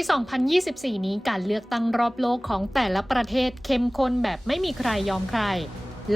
2024 นี้การเลือกตั้งรอบโลกของแต่ละประเทศเข้มข้นแบบไม่มีใครยอมใคร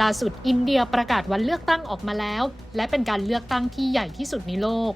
ล่าสุดอินเดียประกาศวันเลือกตั้งออกมาแล้ว และเป็นการเลือกตั้งที่ใหญ่ที่สุดในโลก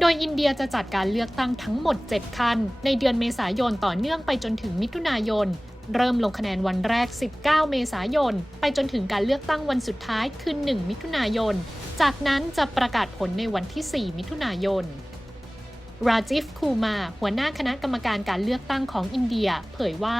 โดยอินเดียจะจัดการเลือกตั้งทั้งหมด 7 คัน ในเดือนเมษายนต่อเนื่องไปจนถึงมิถุนายน เริ่มลงคะแนนวันแรก 19 เมษายน ไปจนถึงการเลือกตั้งวันสุดท้ายคือ 1 มิถุนายน จากนั้นจะประกาศผลในวันที่ 4 มิถุนายน ราจิฟคูมา หัวหน้าคณะกรรมการการเลือกตั้งของอินเดีย เผยว่า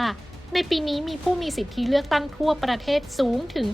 ในปีนี้มีผู้มีสิทธิเลือกตั้งทั่วประเทศสูงถึง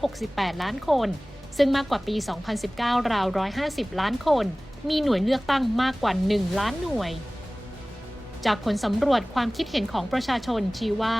968 ล้านคน ซึ่งมากกว่าปี 2019 ราว 150 ล้านคน มีหน่วยเลือกตั้งมากกว่า 1 ล้านหน่วย จากผลสำรวจความคิดเห็นของประชาชนชี้ว่า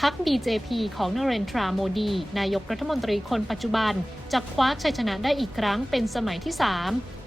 พรรค BJP ของนเรนทราโมดี นายกรัฐมนตรีคนปัจจุบัน จะคว้าชัยชนะได้อีกครั้งเป็นสมัยที่ 3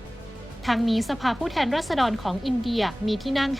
ทางนี้สภาผู้แทนราษฎรของอินเดียมีที่นั่ง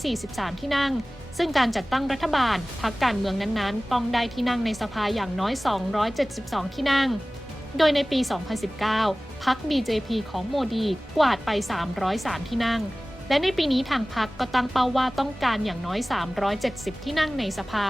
543 ที่นั่ง ซึ่งการจัดตั้งรัฐบาลพรรคการเมืองนั้นๆ ต้องได้ที่นั่งในสภาอย่างน้อย 272 ที่นั่ง โดยในปี 2019 พรรค BJP ของโมดีกวาดไป 303 ที่นั่ง และในปีนี้ทางพรรคก็ตั้งเป้าว่าต้องการอย่างน้อย 370 ที่นั่งในสภา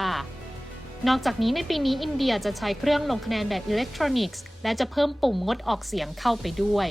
นอกจากนี้ในปีนี้อินเดียจะใช้เครื่องลงคะแนนแบบอิเล็กทรอนิกส์ และจะเพิ่มปุ่มงดออกเสียงเข้าไปด้วย